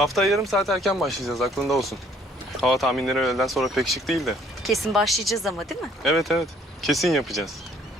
Haftaya yarım saat erken başlayacağız aklında olsun. Hava tahminleri öğleden sonra pek şık değil de. Kesin başlayacağız ama değil mi? Evet evet kesin yapacağız.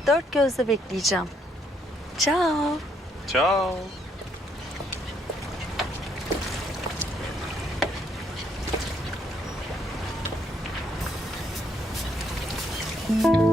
Dört gözle bekleyeceğim. Ciao. Ciao. Göze.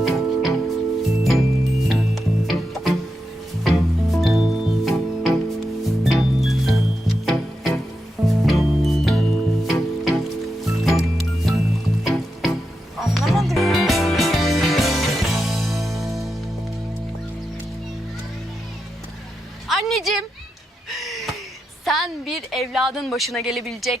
Evladın başına gelebilecek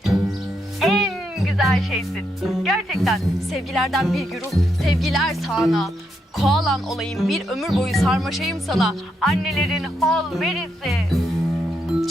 en güzel şeysin. Gerçekten. Sevgilerden bir güruh, sevgiler sana. Koalan olayım, bir ömür boyu sarmaşayım sana. Annelerin hal verisi.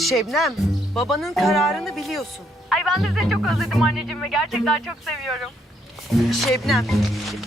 Şebnem, babanın kararını biliyorsun. Ay ben de seni çok özledim anneciğim ve gerçekten çok seviyorum. Şebnem,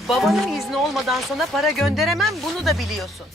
babanın izni olmadan sana para gönderemem bunu da biliyorsun.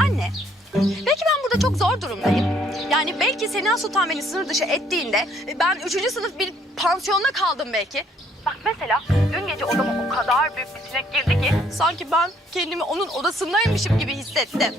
Anne, belki ben burada çok zor durumdayım. Yani belki Sena Sultan beni sınır dışı ettiğinde ben üçüncü sınıf bir pansiyonda kaldım belki. Bak mesela dün gece odama o kadar büyük bir sinek girdi ki sanki ben kendimi onun odasındaymışım gibi hissettim.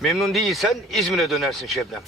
Memnun değilsen İzmir'e dönersin Şebnem.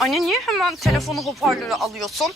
Anne niye hemen telefonu hoparlöre alıyorsun?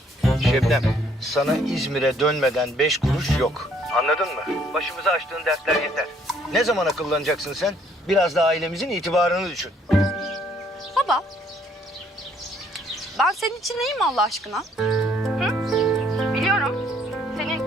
Şebnem, sana İzmir'e dönmeden beş kuruş yok. Anladın mı? Başımıza açtığın dertler yeter. Ne zaman akıllanacaksın sen? Biraz da ailemizin itibarını düşün. Baba, ben senin için neyim Allah aşkına? Hı? Biliyorum, senin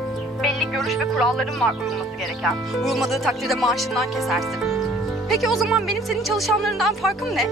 belli görüş ve kuralların var uyulması gereken. Uyulmadığı takdirde maaşından kesersin. Peki o zaman benim senin çalışanlarından farkım ne?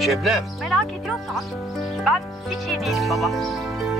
Şebnem, Merak ediyorsan ben hiç iyi değilim baba.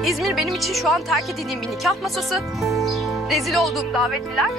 İzmir benim için şu an terk edildiğim bir nikah masası. Rezil olduğum davetliler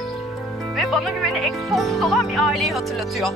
ve bana güveni eksi sonsuz olan bir aileyi hatırlatıyor.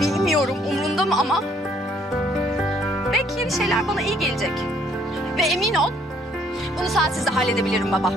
Bilmiyorum umrunda mı ama belki yeni şeyler bana iyi gelecek. Ve emin ol bunu sensiz de halledebilirim baba.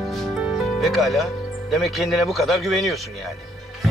pekala. Demek kendine bu kadar güveniyorsun yani.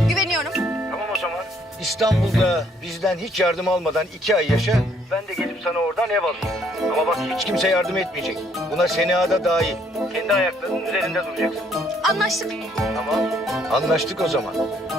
Güveniyorum. Tamam o zaman. İstanbul'da bizden hiç yardım almadan iki ay yaşa. Ben de gelip sana oradan ev alayım. Ama bak hiç kimse yardım etmeyecek. Buna Sena da dahil. Kendi ayaklarının üzerinde duracaksın. Anlaştık. Tamam. Anlaştık o zaman.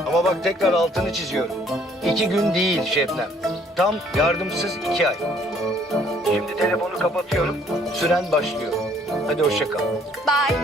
Ama bak tekrar altını çiziyorum. İki gün değil Şebnem. Tam yardımsız iki ay. Şimdi telefonu kapatıyorum. Süren başlıyor. Hadi hoşça kal. Bye.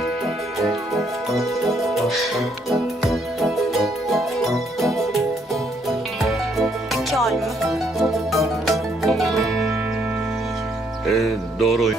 Doğru.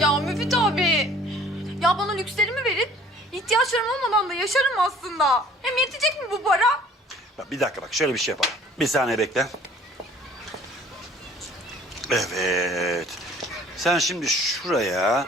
Ya Müfit abi. Ya bana lükslerimi verin. İhtiyaçlarım olmadan da yaşarım aslında. Hem yetecek mi bu para? Bak, bir dakika bak şöyle bir şey yapalım. Bir saniye bekle. Evet. Sen şimdi şuraya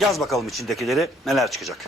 yaz bakalım içindekileri neler çıkacak.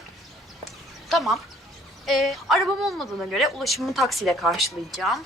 Tamam. Ee, arabam olmadığına göre ulaşımımı taksiyle karşılayacağım.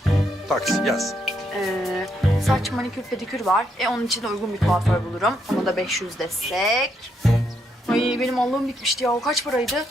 Taksi yaz. Ee, saç manikür pedikür var. E onun için de uygun bir kuaför bulurum. Ona da 500 desek. Ay benim Allah'ım bitmişti ya. O kaç paraydı?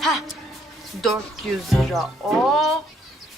Heh. 400 lira o.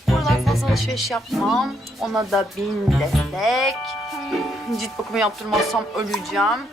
Buradan fazla alışveriş yapmam. Ona da 1000 desek. Cilt bakımı yaptırmazsam öleceğim.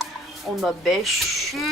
Ona 500.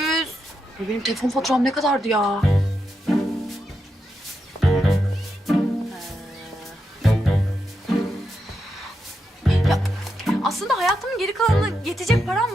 Ay, Benim telefon faturam ne kadardı? Ya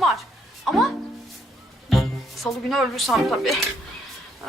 var. Ama salı günü ölürsem tabii. Ee,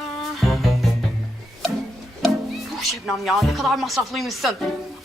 Puh Şebnem ya ne kadar masraflıymışsın.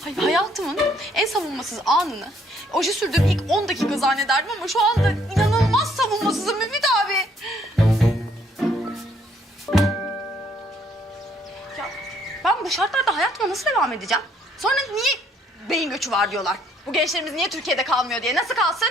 Hay, hayatımın en savunmasız anını oje sürdüğüm ilk 10 dakika zannederdim ama şu anda inanılmaz savunmasızım Müfit abi. Ya ben bu şartlarda hayatıma nasıl devam edeceğim? Sonra niye beyin göçü var diyorlar. Bu gençlerimiz niye Türkiye'de kalmıyor diye. Nasıl kalsın?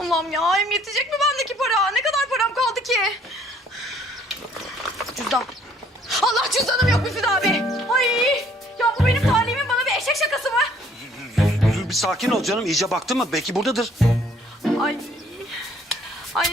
Allah'ım ya hem yetecek mi bendeki para? Ne kadar param kaldı ki? Cüzdan. Allah cüzdanım yok Müfit abi. Ay ya bu benim talimin bana bir eşek şakası mı? Dur bir sakin ol canım. İyice baktın mı? Belki buradadır. Ay. Ay.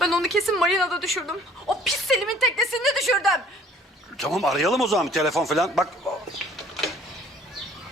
Ben onu kesin marinada düşürdüm. O pis Selim'in teknesinde düşürdüm. Tamam arayalım o zaman bir telefon falan. Bak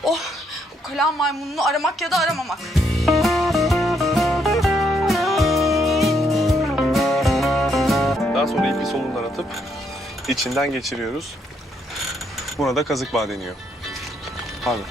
Oh, o kalam maymununu aramak ya da aramamak. Daha sonra ipi solundan atıp içinden geçiriyoruz. Buna da kazık bağı deniyor. Pardon.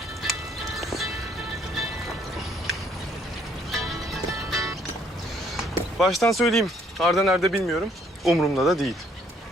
Baştan söyleyeyim. Arda nerede bilmiyorum. Umurumda da değil.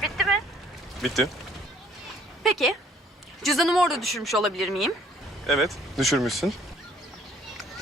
Bitti mi? Bitti. Peki. Cüzdanımı orada düşürmüş olabilir miyim? Evet, düşürmüşsün.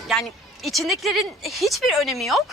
Yani içindekilerin hiçbir önemi yok.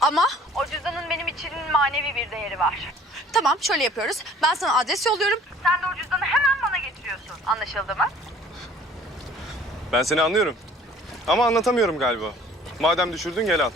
Ama o cüzdanın benim için manevi bir değeri var. Tamam şöyle yapıyoruz. Ben sana adres yolluyorum. Sen de o cüzdanı hemen bana getiriyorsun. Anlaşıldı mı? Ben seni anlıyorum. Ama anlatamıyorum galiba. Madem düşürdün gel al.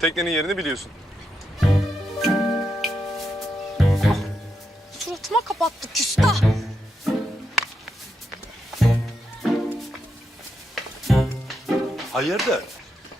Teknenin yerini biliyorsun. Suratıma kapattı küstah. hayırdır?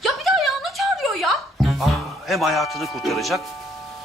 Ya bir de ayağına çağırıyor ya. Aa, hem hayatını kurtaracak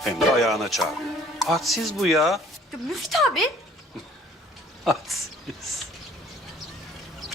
hem de ayağına çağırıyor. Hadsiz bu ya. Ya Müfit abi. Hadsiz.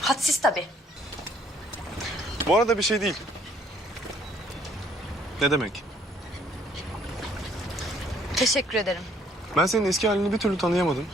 Hadsiz tabii. Bu arada bir şey değil. Ne demek? Teşekkür ederim. Ben senin eski halini bir türlü tanıyamadım.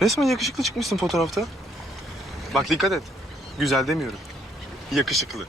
Resmen yakışıklı çıkmışsın fotoğrafta. Bak dikkat et. Güzel demiyorum. Yakışıklı.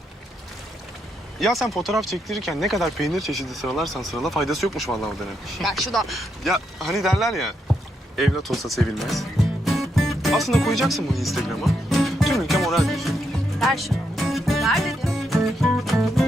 Ya sen fotoğraf çektirirken ne kadar peynir çeşidi sıralarsan sırala faydası yokmuş vallahi o dönem. Ben şurada Ya hani derler ya evlat olsa sevilmez. Aslında koyacaksın bunu Instagram'a. Tüm ülke moral düşün. ver şunu. Ver dedim.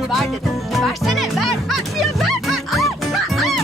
Ver dedim. Versene ver. Ver ya ver. ver.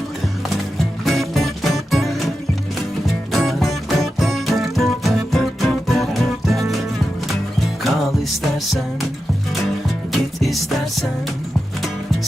Kal istersen,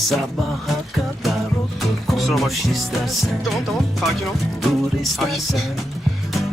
Sabaha kadar otur Kusura bakma. konuş istersen Tamam tamam sakin ol. Dur istersen,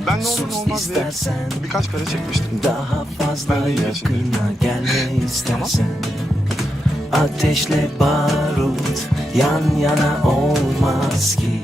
Ben ne olur Sus ne olmaz diye istersen. birkaç kare çekmiştim. daha fazla de içindeyim. yakına gelme istersen Ateşle barut yan yana olmaz ki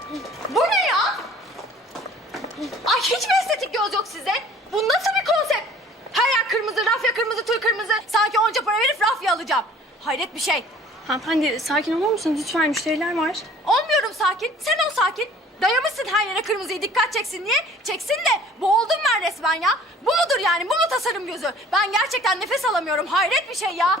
bir şey. Hanımefendi sakin olur musunuz? Lütfen müşteriler var. Olmuyorum sakin. Sen ol sakin. Dayamışsın her yere kırmızıyı dikkat çeksin diye. Çeksin de boğuldum ben resmen ya. Bu mudur yani? Bu mu tasarım gözü? Ben gerçekten nefes alamıyorum. Hayret bir şey ya.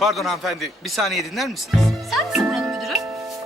Pardon hanımefendi, bir saniye dinler misiniz? Sen misin buranın müdürü?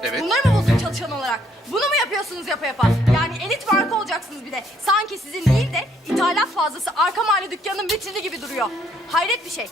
Evet. Bunları mı buldun çalışan olarak? Bunu mu yapıyorsunuz yapa yapa? Yani elit marka olacaksınız bir de. Sanki sizin değil de ithalat fazlası arka mahalle dükkanının vitrini gibi duruyor. Hayret bir şey.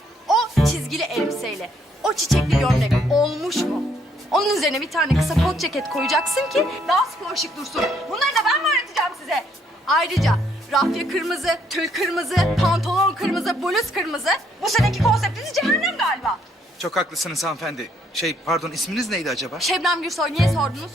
Çizgili elbiseyle, o çiçekli gömlek olmuş mu? Onun üzerine bir tane kısa kot ceket koyacaksın ki daha spor şık dursun. Bunları da ben mi öğreteceğim size? Ayrıca rafya kırmızı, tül kırmızı, pantolon kırmızı, bluz kırmızı. Bu seneki konseptiniz cehennem galiba. Çok haklısınız hanımefendi. Şey, pardon isminiz neydi acaba? Şebnem Gürsoy niye sordunuz?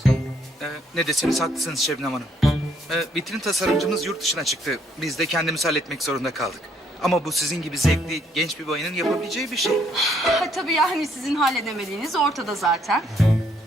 Ee, ne deseniz haklısınız Şebnem Hanım. Ee, vitrin tasarımcımız yurt dışına çıktı. Biz de kendimiz halletmek zorunda kaldık. Ama bu sizin gibi zevkli genç bir bayanın yapabileceği bir şey. Ha, tabii yani sizin halledemediğiniz ortada zaten.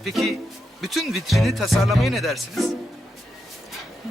Peki bütün vitrini tasarlamaya ne dersiniz?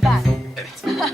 Ben. Evet.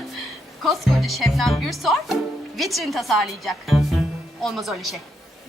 Koskoca Şebnem Gürsoy vitrin tasarlayacak. Olmaz öyle şey.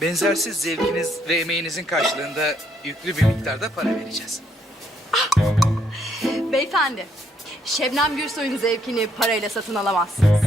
Benzersiz zevkiniz ve emeğinizin karşılığında yüklü bir miktarda para vereceğiz. Beyefendi, Şebnem Gürsoy'un zevkini parayla satın alamazsınız.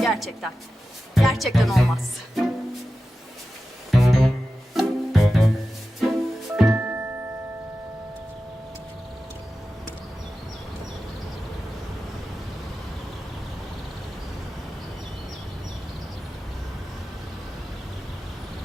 Gerçekten. Gerçekten olmaz.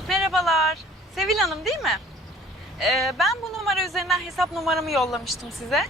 Merhabalar. Sevil Hanım değil mi? Ee, ben bu numara üzerinden hesap numaramı yollamıştım size.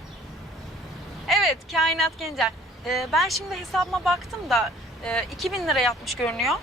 Evet, Kainat Gencer. Ee, ben şimdi hesabıma baktım da e, 2000 lira yatmış görünüyor.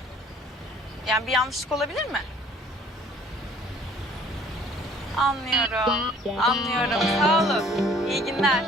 Yani bir yanlışlık olabilir mi? Anlıyorum, anlıyorum. Sağ olun. İyi günler.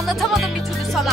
Anlatamadım bir türlü sana.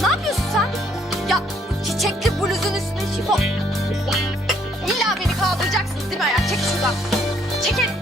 Ne yapıyorsun sen? Ya çiçekli bluzun üstüne şifon. İlla beni kaldıracaksınız değil mi ya? Çekil şuradan. Çekil.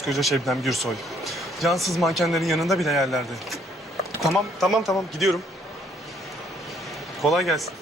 Koskoca Şebnem Gürsoy. Cansız mankenlerin yanında bile yerlerde. Tamam tamam tamam gidiyorum. Kolay gelsin.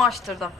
Telefonumu açtırdım.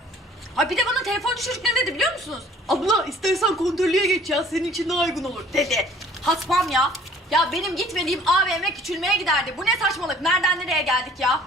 Ay bir de bana telefoncu çocuk ne dedi biliyor musunuz? Abla istersen kontrolüye geç ya senin için daha uygun olur dedi. Haspam ya. Ya benim gitmediğim AVM küçülmeye giderdi. Bu ne saçmalık? Nereden nereye geldik ya?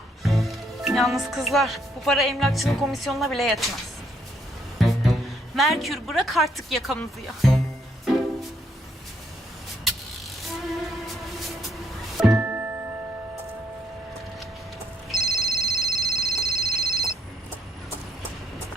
Yalnız kızlar, bu para emlakçının komisyonuna bile yetmez. Merkür bırak artık yakamızı ya.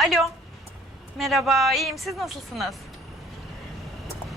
Alo. Merhaba, iyiyim. Siz nasılsınız?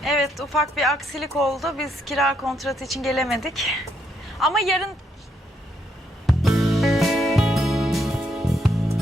Evet, ufak bir aksilik oldu. Biz kira kontratı için gelemedik. Ama yarın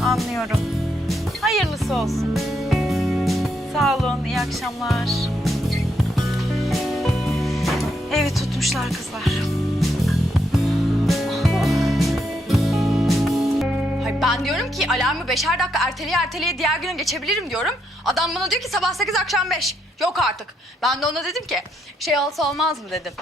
Anlıyorum. Hayırlısı olsun. Sağ olun, iyi akşamlar. Evi tutmuşlar kızlar. Ben diyorum ki alarmı beşer dakika erteleye erteleye diğer güne geçebilirim diyorum. Adam bana diyor ki sabah sekiz akşam beş. Yok artık. Ben de ona dedim ki şey olsa olmaz mı dedim.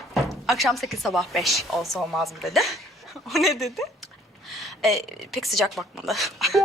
Akşam sekiz sabah beş olsa olmaz mı dedi. O ne dedi? Ee, pek sıcak bakmadı.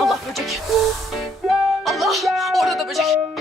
Allah böcek. Allah orada da böcek.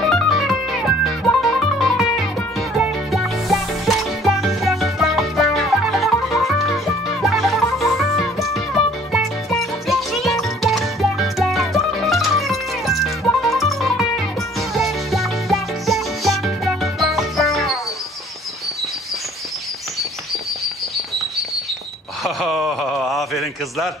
Aferin kızlar.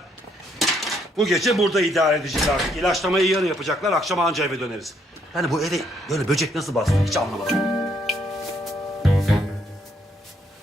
Bu gece burada idare edeceğiz artık. İlaçlamayı yarın yapacaklar. Akşam anca eve döneriz. Yani bu eve böyle böcek nasıl bastı hiç anlamadım.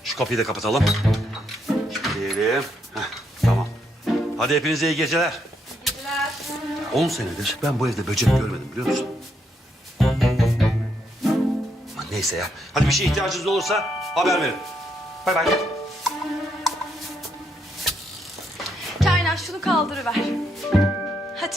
Şu kapıyı da kapatalım. Diyelim. Heh, tamam. Hadi hepinize iyi geceler. Geceler. 10 senedir ben bu evde böcek görmedim biliyor musun? Aman neyse ya. Hadi bir şeye ihtiyacınız olursa haber verin. Bay bay. Kainat şunu kaldırıver. Hadi.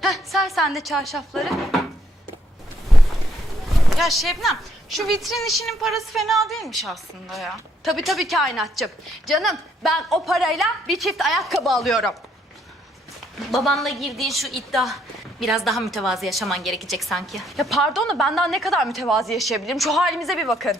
Heh, ser sen de çarşafları. Ya Şebnem şu vitrin işinin parası fena değilmiş aslında ya. Tabii tabii kainatçım. Canım ben o parayla bir çift ayakkabı alıyorum. Babanla girdiğin şu iddia biraz daha mütevazı yaşaman gerekecek sanki. Ya pardon da benden ne kadar mütevazi yaşayabilirim? Şu halimize bir bakın.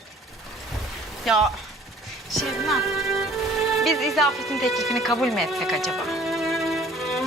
Ya Şebnem biz İzafet'in teklifini kabul mü etsek acaba?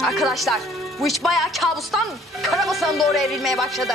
Arkadaşlar bu iş bayağı kabustan karabasanın doğru evrilmeye başladı.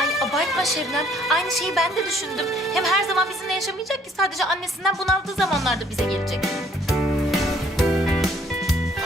Ay abartma Şebnem. Aynı şeyi ben de düşündüm. Hem her zaman bizimle yaşamayacak ki sadece annesinden bunaldığı zamanlarda bize gelecek.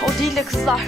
O değil de kızlar.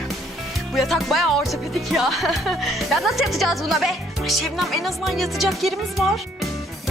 Bu yatak bayağı ortopedik ya. ya nasıl yatacağız buna be? Ay Şebnem en azından yatacak yerimiz var.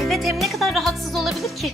Evet hem ne kadar rahatsız olabilir ki?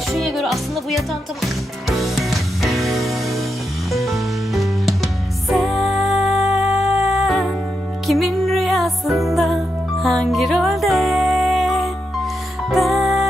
Shui'ye göre aslında bu yatağın tam... Sen kimin rüyasında hangi rolde? Ben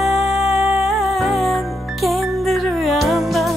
kendi rüyamda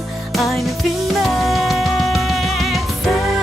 aynı filmde. Sen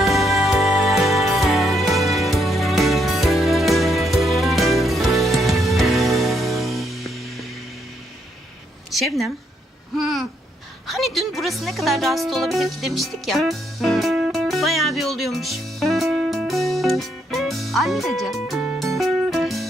Şebnem. Hani dün burası ne kadar rahatsız olabilir ki demiştik ya. Bayağı bir oluyormuş. Anneciğim.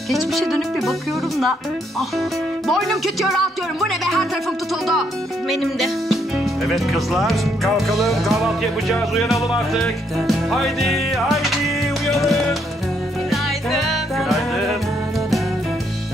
Geçmişe dönüp bir bakıyorum da... Ah, boynum kötüyor rahatlıyorum. Bu ne be her tarafım tutuldu. Benim de. Evet kızlar kalkalım kahvaltı yapacağız uyanalım artık. Haydi haydi uyanın. Günaydın. Günaydın.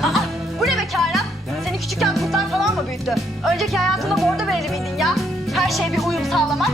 Aa, bu ne be Kainat? Seni küçükken kurtlar falan mı büyüttü? Önceki hayatında bordo verili miydin? Her şeye bir uyum sağlamak.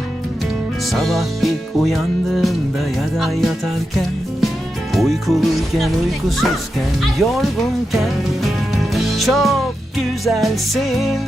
Sabah ilk uyandığında ya da yatarken Uykuluyken uykusuzken yorgunken Çok güzelsin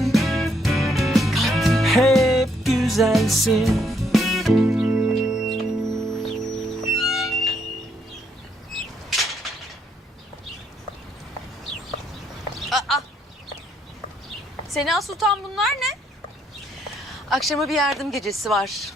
Hep güzelsin Sena Sultan bunlar ne? Akşama bir yardım gecesi var.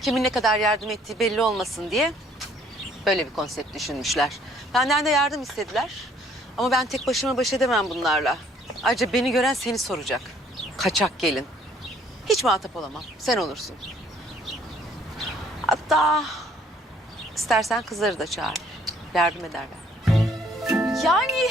Kimin ne kadar yardım ettiği belli olmasın diye böyle bir konsept düşünmüşler. Benden de yardım istediler. Ama ben tek başıma baş edemem bunlarla. Ayrıca beni gören seni soracak. Kaçak gelin. Hiç muhatap olamam. Sen olursun. Hatta istersen kızları da çağır. Yardım ederler. Yani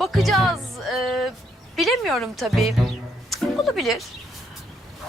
bakacağız. Ee, bilemiyorum tabii. Olabilir.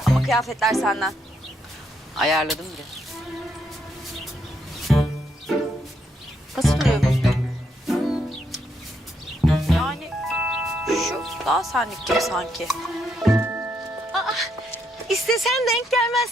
Ama kıyafetler senden. Ayarladım bile. Nasıl duruyor bu? Yani şu daha senlik gibi sanki. İstesen denk gelmez.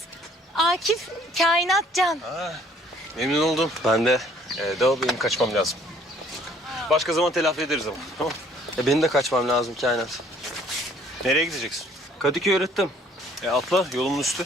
Akif, kainat can. Memnun oldum. Ben de. Ee, Dağıl benim kaçmam lazım. Başka zaman telafi ederiz ama. Tamam. E benim de kaçmam lazım kainat. Nereye gideceksin? Kadıköy öğrettim. E atla yolumun üstü.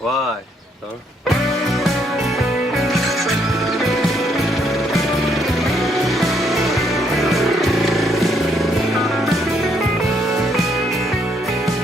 Vay. Tamam.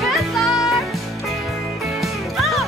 Kızlar! Aa,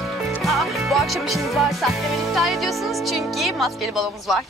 aa, bu akşam işiniz varsa hemen iptal ediyorsunuz çünkü maskeli balonumuz var.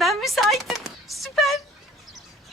Ben müsaitim. Süper.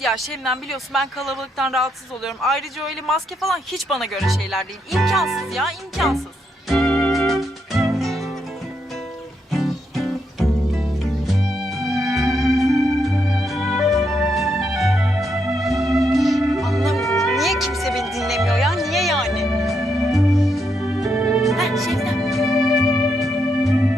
Ya Şebnem biliyorsun ben kalabalıktan rahatsız oluyorum. Ayrıca öyle maske falan hiç bana göre şeyler değil. İmkansız ya imkansız.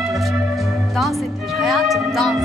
Yapılır? Dans edilir hayatım dans.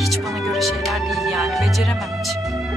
Hiç bana göre şeyler değil yani. Beceremem hiç.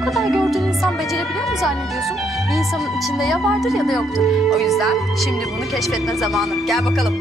Bu kadar gördüğün insan becerebiliyor mu zannediyorsun? Bir insanın içinde ya vardır ya da yoktur. O yüzden şimdi bunu keşfetme zamanı. Gel bakalım.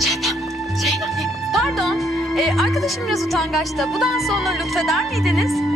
Şeyden, Şeyden. Pardon, Ee, arkadaşım biraz utangaçta. Bu dans sonra lütfeder miydiniz?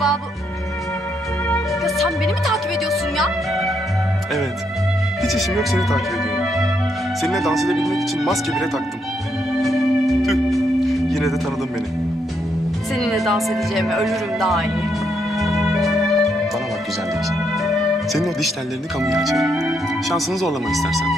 Acaba bu... Ya sen beni mi takip ediyorsun ya? Evet. Hiç işim yok seni takip ediyorum. Seninle dans edebilmek için maske bile taktım. Tüh. Yine de tanıdın beni. Seninle dans edeceğime ölürüm daha iyi. Bana bak güzellik. Senin o diş tellerini kamuya açarım. Şansını zorlama istersen.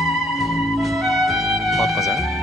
Matmazel.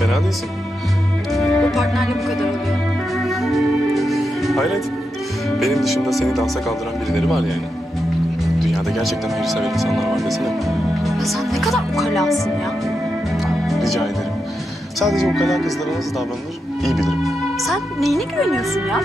Fena değilsin. Bu partnerle bu kadar oluyor. Hayret. Benim dışımda seni dansa kaldıran birileri var yani. Dünyada gerçekten hayırsever insanlar var desene. Ya sen ne kadar ukalasın ya. Rica ederim. Sadece ukala kızlara nasıl davranılır iyi bilirim. Sen neyine güveniyorsun ya?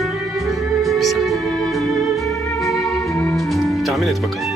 Bir saniye. Tahmin et bakalım.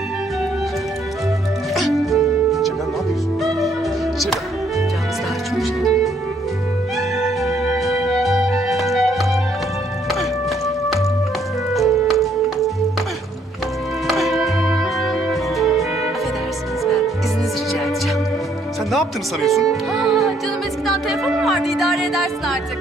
Sen ne yaptığını sanıyorsun? Aa, canım eskiden telefon mu vardı? İdare edersin artık.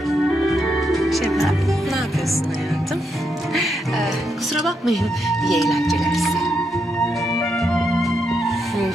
Şebnem ne yapıyorsun hayatım? Ee, kusura bakmayın iyi eğlenceler size.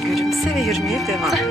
Gülümse ve yürümeye devam et.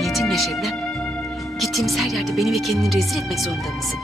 Niyetin ne Şebnem? Gittiğimiz her yerde beni ve kendini rezil etmek zorunda mısın?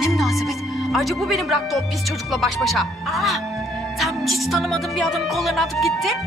Ne münasebet. Ayrıca bu beni bıraktı o pis çocukla baş başa. Aa, hiç tanımadığın bir adamın kollarına atıp gittin.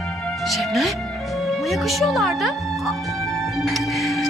Şebnem? Ama yakışıyorlardı.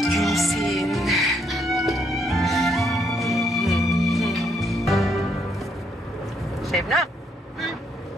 Gülsin. Şebnem.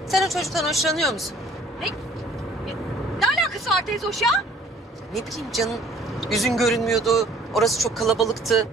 Sen o çocuktan hoşlanıyor musun? Ne alakası var teyze hoş ya? Ne bileyim canım. Yüzün görünmüyordu. Orası çok kalabalıktı.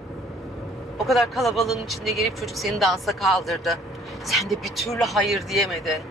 O kadar kalabalığın içinde gelip çocuk seni dansa kaldırdı. Sen de bir türlü hayır diyemedin.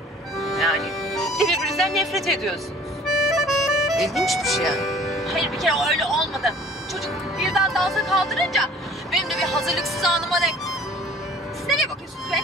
Yani de birbirinizden nefret ediyorsunuz. İlginç bir şey yani. Hayır bir kere öyle olmadı. Çocuk birden dansa kaldırınca benim de bir hazırlıksız anıma denk. Siz nereye bakıyorsunuz be?